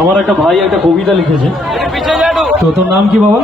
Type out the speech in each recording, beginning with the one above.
আমার একটা ভাই একটা কবিতা লিখেছে। তো তোর নাম কি বাবা?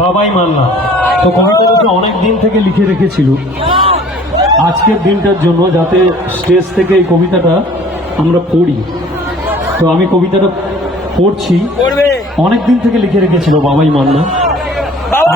বাবাই মান্না। তো কবিতাটা অনেক দিন থেকে লিখে রেখেছিল। আজকের দিনটার জন্য যাতে স্টেজ থেকে এই কবিতাটা আমরা পড়ি। তো আমি কবিতাটা পড়ছি। অনেক দিন থেকে লিখে রেখেছিল বাবাই মান্না।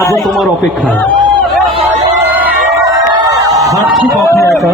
আজও তোমার অপেক্ষা হাঁটছি পথে একা।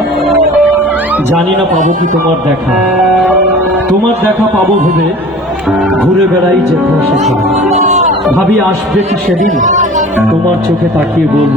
জানি না পাবো কি তোমার দেখা। তোমার দেখা পাবো ভেবে ঘুরে বেড়াই সেখানে ভাবি, আসবে কি সেদিন? তোমার চোখে তাকিয়ে বলব,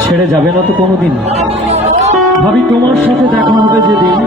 ছেড়ে যাবে না তো কোনোদিন। ভাবি, তোমার সাথে দেখা হবে যেদিন,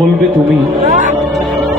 বলবে তুমি,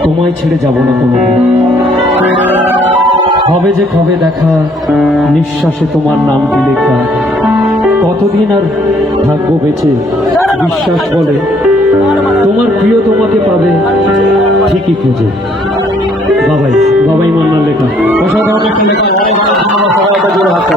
তোমায় ছেড়ে যাব না কোনোদিন। হবে যে কবে দেখা, নিঃশ্বাসে তোমার নাম নামটি লেখা? কতদিন আর ভাগ্য বেঁচে? বিশ্বাস বলে তোমার প্রিয় তোমাকে পাবে ঠিকই খুঁজে বাবাই বাবাই মান্নার লেখা। অসাধারণ একটা লেখা। সবাই জোরে হাত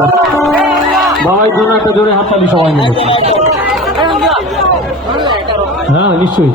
বাবাই জন্য একটা জোরে হাততালি সবাই মিলে। হ্যাঁ নিশ্চয়ই।